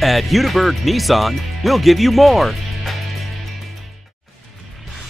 At Hudiburg Nissan, we'll give you more.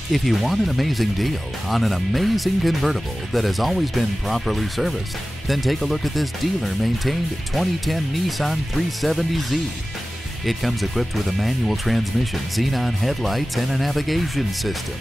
If you want an amazing deal on an amazing convertible that has always been properly serviced, then take a look at this dealer maintained 2010 Nissan 370Z. It comes equipped with a manual transmission, xenon headlights, and a navigation system.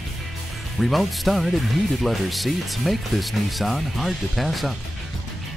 Remote start and heated leather seats make this Nissan hard to pass up.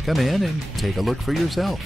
Come in and take a look for yourself.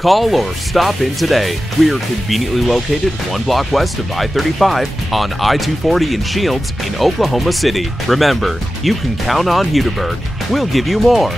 Call or stop in today. We are conveniently located one block west of I 35 on I 240 in Shields in Oklahoma City. Remember, you can count on Hudiburg. We'll give you more.